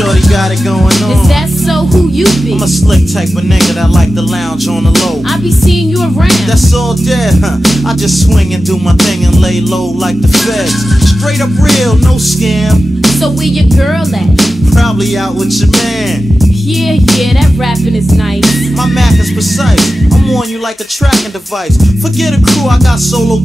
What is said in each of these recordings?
Shorty got it going on. Is that so who you be? I'm a slick type of nigga that like to lounge on the low. I be seeing you around. That's all dead, huh? I just swing and do my thing and lay low like the feds. Straight up real, no scam. So where your girl at? Probably out with your man. Yeah, yeah, that rapping is nice. My math is precise. I'm on you like a tracking device. Forget a crew, I got solo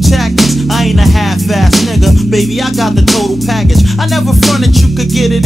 tactics. I ain't a half-ass nigga, baby. I got the total package. I never fronted you could get it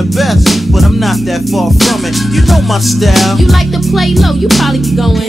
won't say I'm the best, but I'm not that far from it. You know my style. You like to play low, you probably be going.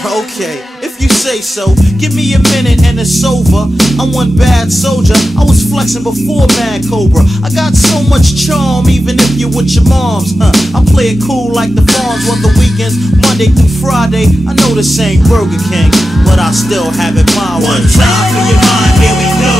Okay, if you say so, give me a minute and it's over. I'm one bad soldier. I was flexing before Mad Cobra. I got so much charm, even if you're with your moms. Huh? I play it cool like the farms on the weekends, Monday through Friday. I know this ain't Burger King, but I still have it my way. One time for your mind, here we go.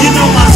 You know my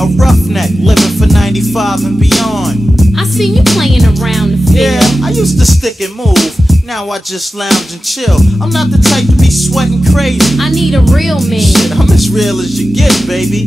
A roughneck, living for 95 and beyond. I seen you playing around the field. Yeah. I used to stick and move. Now I just lounge and chill. I'm not the type to be sweating crazy. I need a real man. Shit, I'm as real as you get, baby.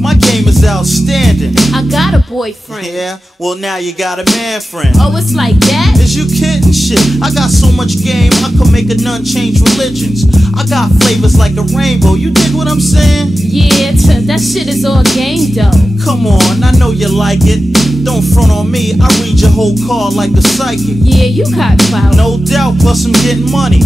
My game is outstanding. I got a boyfriend. Yeah, well now you got a man friend. Oh, it's like that? Is you kidding? Shit, I got so much game, I could make a nun change religions. I got flavors like a rainbow, you dig what I'm saying? Yeah, that shit is all game though. Come on, I know you like it. Don't front on me, I read your whole card like a psychic. Yeah, you got clout. No doubt, plus I'm getting money.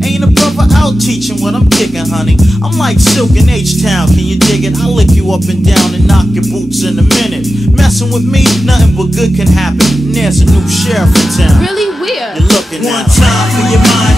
Ain't a brother out teaching what I'm kicking, honey. I'm like Silk in H-Town, can you dig it? I'll lick you up and down and knock your boots in a minute. Messing with me, nothing but good can happen. And there's a new sheriff in town. Really weird. You're looking One time for your mind,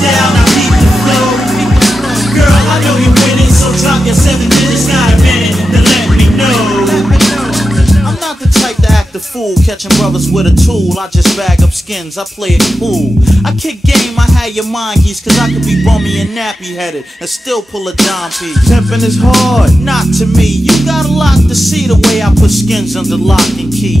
catching brothers with a tool. I just bag up skins, I play it cool. I kick game, I had your mind geese, cause I could be bummy and nappy headed and still pull a dime piece. Pimping is hard, not to me. You got a lot to see the way I put skins under lock and key.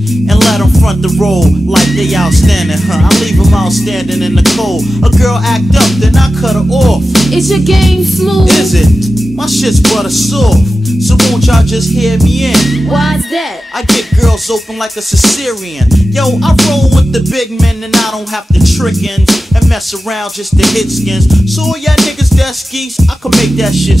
And let them front the roll like they outstanding, huh? I leave them outstanding in the cold. A girl act up, then I cut her off. Is your game smooth? Is it? My shit's butter soft. So won't y'all just hear me in? Why's that? I get girls open like a Caesarean. Yo, I roll with the big men and I don't have to trick ins and mess around just to hit skins. So all y'all niggas that skis, I can make that shit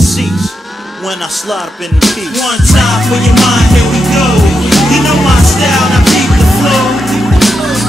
cease when I slide up in the piece. One time for your mind, here we go. You know my style, now keep the flow.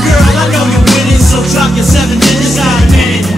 Girl, I know you're winning, so drop your seven digits out a minute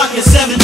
Glock seven.